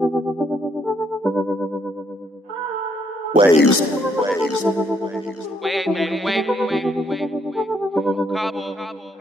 Waves. Waves. Waves. Wait, wait, wait, wait, wait, wait. Cabo, cabo,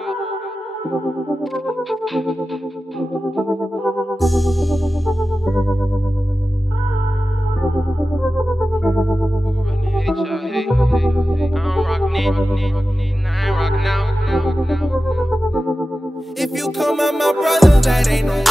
If you come at my brother, that ain't no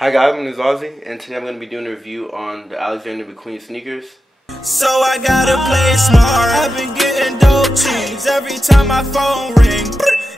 Hi guys, my name is Ozzy, and today I'm going to be doing a review on the Alexander McQueen sneakers. So I gotta play smart. I've been getting dope cheese every time my phone ring.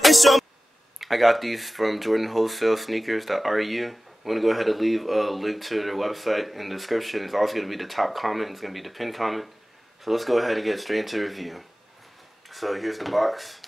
It's your I got these from Jordan Wholesale Sneakers.ru. I'm going to go ahead and leave a link to their website in the description. It's also going to be the top comment. It's going to be the pinned comment. So let's go ahead and get straight into the review. So here's the box.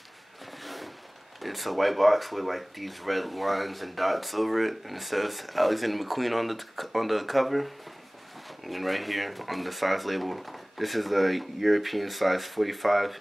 It's a white box with like these red lines and dots over it, and it says Alexander McQueen on the on the cover. And right here on the size label, this is a European size 45,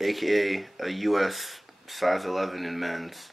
aka a US size 11 in men's.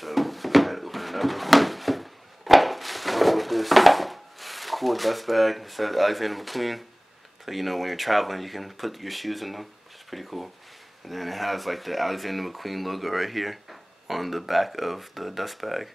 So ahead, open it up with this cool dust bag. It says Alexander McQueen. So you know when you're traveling, you can put your shoes in them, which is pretty cool. And then it has like the Alexander McQueen logo right here on the back of the dust bag.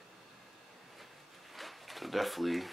So definitely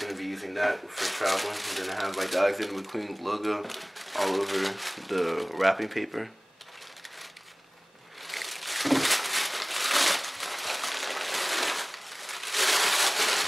gonna be using that for traveling. And then it has like the Alexander McQueen logo all over the wrapping paper.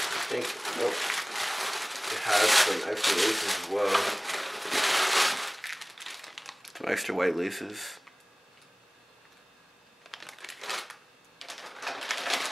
I think nope. It has some extra as well. Extra white laces.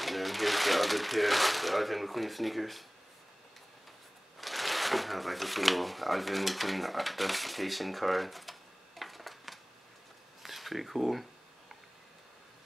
And then here's the other pair, the Alexander McQueen sneakers. It has like this little Alexander McQueen identification card. It's pretty cool.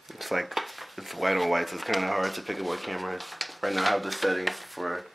It's like it's white on white, so it's kind of hard to pick up on camera. Right now, I have the settings for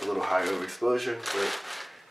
a little higher overexposure, but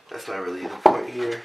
that's not really the point here.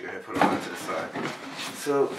Go ahead, put it on to the side. So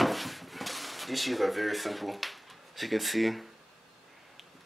these shoes are very simple. As you can see,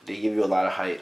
they give you a lot of height.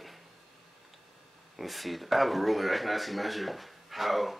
Let me see. I have a ruler. I can actually measure how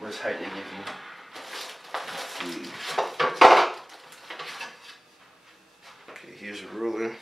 much height they give you. Okay, here's a ruler.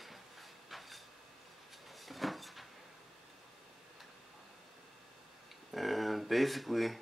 And basically,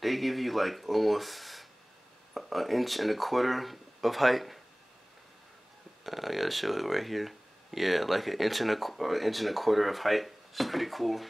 they give you like almost an inch and a quarter of height. Uh, I gotta show it right here. Yeah, like an inch and a uh, inch and a quarter of height. It's pretty cool.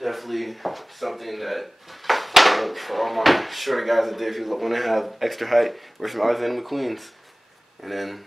Definitely something that uh, for all my shorter guys out there, if you want to have extra height, wear some Alexander McQueen's. And then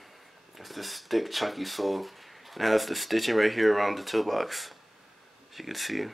it's this thick, chunky sole. It has the stitching right here around the toe box, as you can see.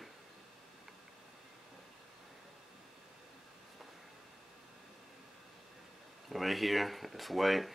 Right here, it's white.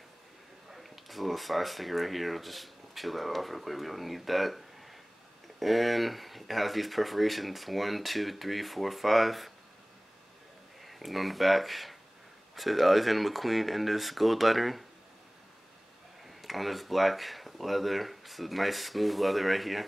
A little side sticker right here. I'll just peel that off real quick. We don't need that. And it has these perforations one, two, three, four, five. And on the back, says Alexander McQueen in this gold lettering. On this black leather. It's a nice smooth leather right here.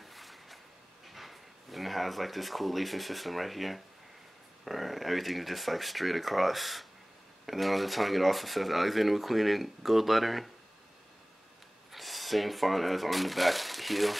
And it has like this cool lacing system right here. Where everything is just like straight across. And then on the tongue it also says Alexander McQueen in gold lettering. Same font as on the back heel.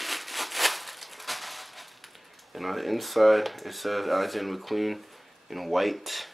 And on the inside it says Alexander McQueen in white.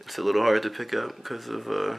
It's a little hard to pick up because of uh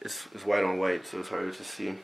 it's, it's white on white so it's harder to see.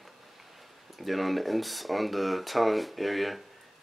Then on the ins on the tongue area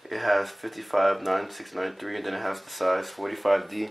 it has 559693 and then it has the size 45D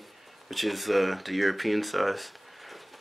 which is uh, the European size.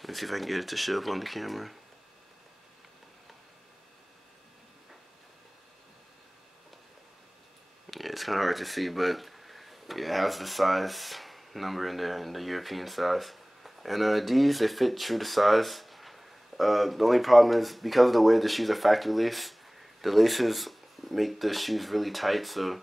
Let me see if I can get it to show up on the camera. Yeah, it's kind of hard to see, but yeah, it has the size number in there in the European size. And uh, these, they fit true to size. Uh, the only problem is because of the way the shoes are factory laced, the laces make the shoes really tight, so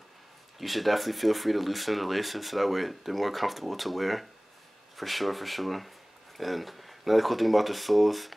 you should definitely feel free to loosen the laces so that way they're more comfortable to wear. For sure, for sure. And Another cool thing about the soles,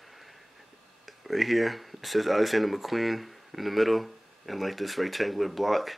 right here, it says Alexander McQueen in the middle, and like this rectangular block,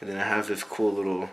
and then it has this cool little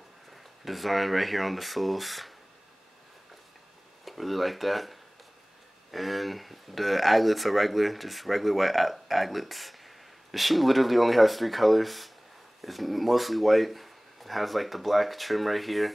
design right here on the soles. Really like that. And the aglets are regular, just regular white aglets. The shoe literally only has three colors. It's mostly white. It has like the black trim right here.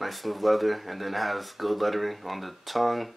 Nice smooth leather. And then it has gold lettering on the tongue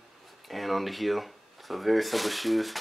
and on the heel. So very simple shoes.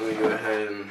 Let me go ahead and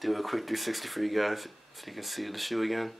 do a quick 360 for you guys so you can see the shoe again.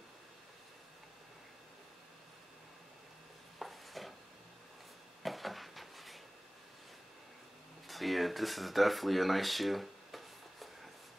So yeah, this is definitely a nice shoe.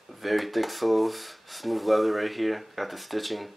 Very thick soles, smooth leather right here. Got the stitching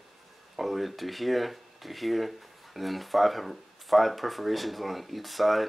all the way through here, through here, and then five five perforations on each side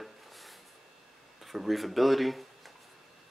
for breathability.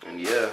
And yeah,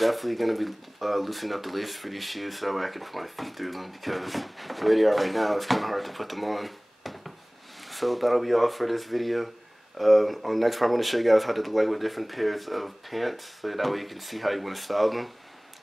definitely gonna be uh, loosening up the laces for these shoes so that way I can put my feet through them because the way they are right now, it's kind of hard to put them on. So that'll be all for this video. Uh, on the next part, I'm going to show you guys how to like with different pairs of pants, so that way you can see how you want to style them.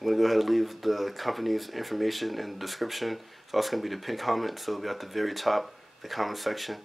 I'm going to go ahead and leave the company's information in the description. It's also going to be the pinned comment, so it'll be at the very top, the comment section.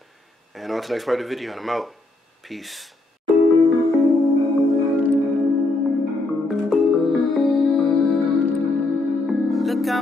And on to the next part of the video, and I'm out. Peace.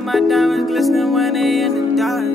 My diamonds glistening when they in the dark.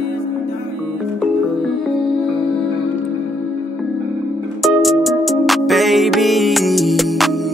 Baby,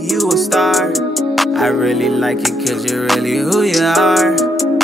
you a star. I really like you cause you're really who you are.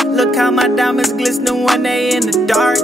Look how my diamonds glistening when they in the dark.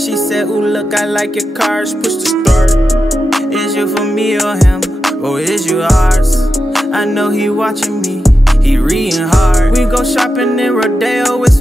She said, Ooh, look, I like your cars. Push the start. Is you for me or him? Or is you ours? I know he watching me he reading hard. We go shopping in Rodeo, it's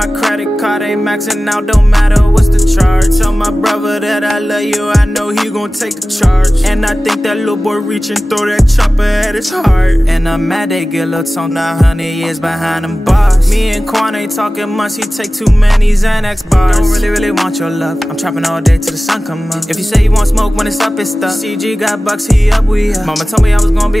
my credit card ain't maxing out, don't matter what's the charge. Tell my brother that I love you, I know he gon' take the charge. And I think that little boy reaching, throw that chopper at his heart. And I'm mad they get tone, now hundred years behind them bars. Me and Quan ain't talking much, he take too many Xanax bars. Don't really, really want your love. I'm trapping all day till the sun come up. If you say you want smoke when it's up, it's stuck. CG got bucks, he up, we up. Mama told me I was gonna be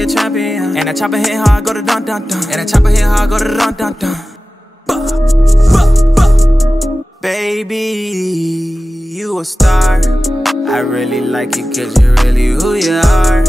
a champion. And I chop chopper hit hard, go to dun dun dun. And a chopper hit hard, go to dun dun dun. Baby, you a star. I really like you cause you're really who you are.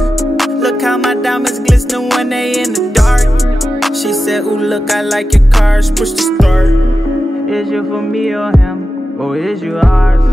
Look how my diamonds glisten when they in the dark. She said, Ooh, look, I like your cars. Push the start. Is you for me or him? Or is you ours?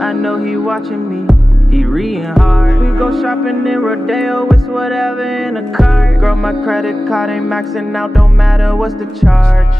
I know he watching me he reading hard. We go shopping in Rodeo, it's whatever in a car. Girl, my credit card ain't maxing out, don't matter what's the charge.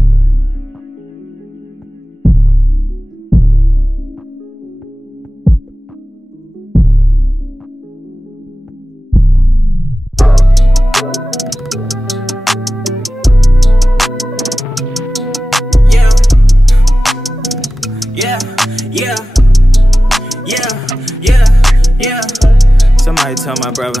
Tell my brother.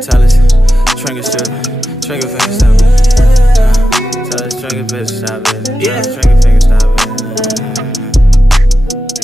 Tell us, Trinker shit. Trinker finger stop it. Tell us, Trinker finger stop it. Yeah. Trinker finger stop it.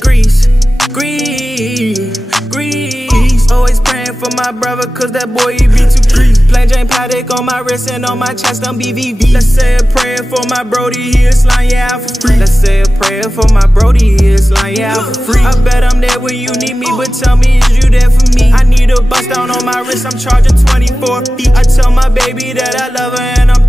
Grease, grease, grease. Always praying for my brother, cause that boy, he be too grease. Plain Jane Patek on my wrist and on my chest, I'm BVV. Let's say a prayer for my Brody, he is slime, yeah, for free. Let's say a prayer for my Brody, he is slime, yeah, for free. I bet I'm there when you need me, but tell me, is you there for me? I need a bust down on my wrist, I'm charging 24 feet. I tell my baby that I love her and I'm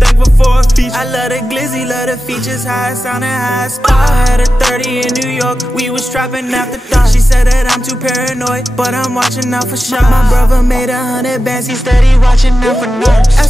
thankful for a feature. I love the glizzy, love the features, high sound and high spot. I had a 30 in New York, we was trapping after dark. She said that I'm too paranoid, but I'm watching out for shots. My brother made a hundred bands, he steady watching out for.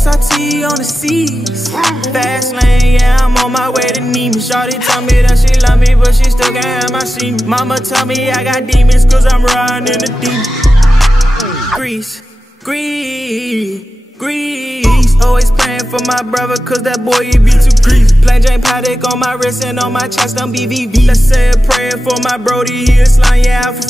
SRT on the seas. Fast lane, yeah, I'm on my way to Neiman. Shawty tell me that she love me, but she still can't have my seat. Mama tell me I got demons, cause I'm riding in the deep. Grease, grease, grease. Always praying for my brother, cause that boy, he be too grease. Plain Jane Patek on my wrist and on my chest, I'm BVV. Let's say a prayer for my Brody, he is slime, yeah, for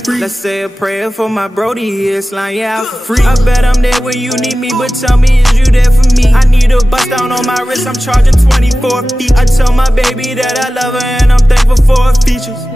free. Let's say a prayer for my Brody, he is slime, yeah, for free. I bet I'm there when you need me, but tell me, is you there for me? I need a bust down on my wrist, I'm charging 24 feet. I tell my baby that I love her and I'm thankful for her features.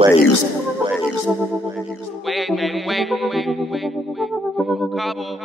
Waves, waves, waves. Wait, wait, wait, wait, wait, wait. Cabo.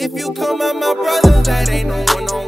If you come at my brother, that ain't no one on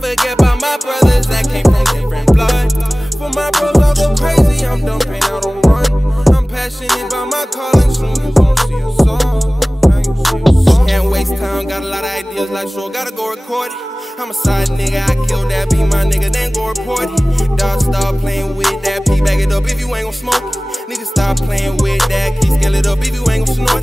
Can't forget about my brothers that came from different blood. For my bros, I go crazy, I'm done paying out on run. I'm passionate about my calling, soon you gon' see a song. Can't waste time, got a lot of ideas like sure, gotta go record it. I'm a side nigga, I kill that, be my nigga, then go report it. Dog, stop playing with that, P bag it up if you ain't gon' smoke it. Nigga, stop playing with that, key scale it up if you ain't gon' snort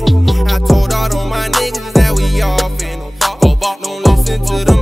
it. I told all of my niggas that we all finna ball. ball. Don't listen to them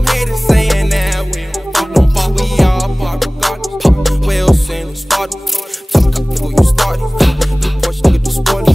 Talk up you started. The Porsche nigga.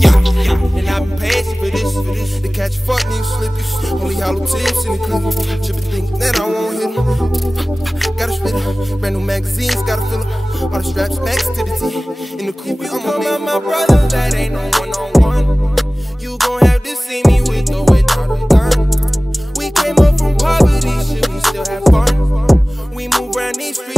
Yeah, yeah. And I've been patient for this, for this. To catch a fuck nigga slip. Only hollow tips in the clip. Trippin' think that I won't hit him. Gotta spit it. Brand new magazines, gotta fill up. All the straps next to the T. In the coupe, I'm a man. my brother.